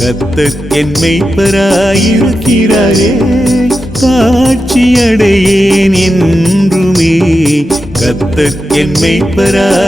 கத்தர் என் மெய்ப்பராயிருக்கிறாரே காட்சியடையேன் என்றுமே. கத்தர் என் பெறாயிருக்கிறாரே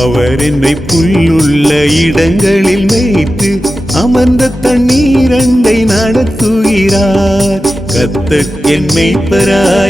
அவர் என்னை புல்லுள்ள இடங்களில் மேய்த்து அமர்ந்த தண்ணீரண்டை நடத்துகிறார். கத்தர் என் மெய்ப்பராயிருக்கிறாரே.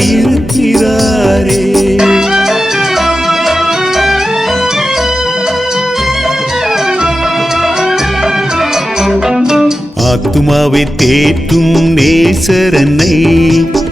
ஆத்துமாவை தேற்றும் நேசரன்னை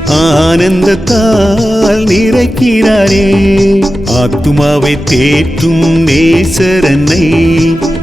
ஆனந்தத்தால் நிறைக்கிறாரே. ஆத்துமாவை தேற்றும் நேசரனை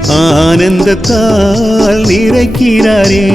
ஆனந்தத்தால் நிறைக்கிறாரே.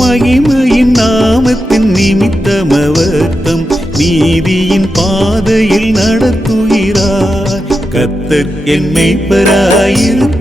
மகிமையின் நாமத்தின் நிமித்தமவர்த்தம் நீதியின் பாதையில் நடத்துகிறார். கத்தர் என்னை பெறாயிருக்கிறாரே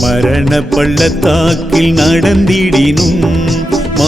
மரண பள்ளத்தாக்கில் நடந்திடினும்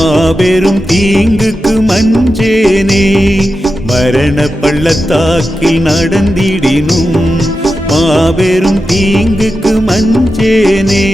மாபெரும் தீங்குக்கு மஞ்சேனே மரண பள்ளத்தாக்கில் நடந்திடினும் மாபெரும் தீங்குக்கு மஞ்சேனே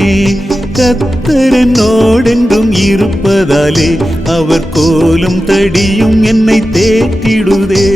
கத்தரனோடென்றும் இருப்பதாலே அவர் கோலும் தடியும் என்னை தேற்றிடுதே.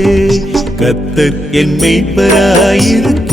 கத்தர் என் மெய்ப்பராயிருக்க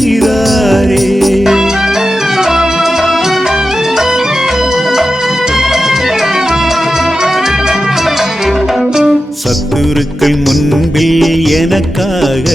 சத்துருக்கள் முன்பில் எனக்காக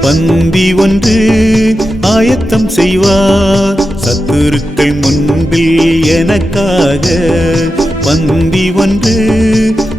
பந்தி ஒன்று ஆயத்தம் செய்வார் சத்துருக்கள் முன்பில் எனக்காக பந்தி ஒன்று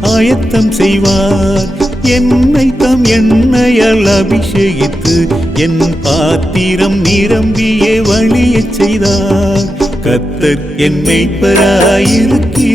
ஆயத்தம் செய்வார். என்னை தம் எண்ணெயால் அபிஷேகித்து என் பாத்திரம் நிரம்பிய வழியச் செய்தார். கத்தர் என்னை பெறாயிருக்கிறாரே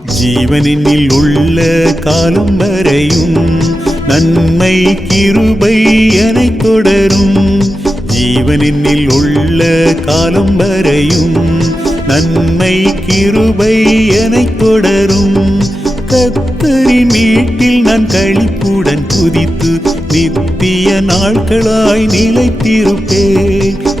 ஜீவனில் உள்ள காலம் வரையும் நன்மை கிருபை என தொடரும். ஜீவனில் உள்ள காலம் வரையும் நன்மை கிருபை என தொடரும். கத்தரின் வீட்டில் நான் கழிப்புடன் குதித்து நித்திய நாட்களாய் நிலைத்திருப்பேன்.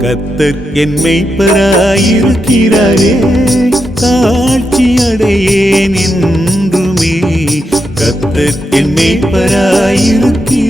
கத்தர் என்னை பெறாயிருக்கிறாரே காட்சி அடையேன் என்றுமே. கத்தர் என்னை பெறாயிருக்கிறார்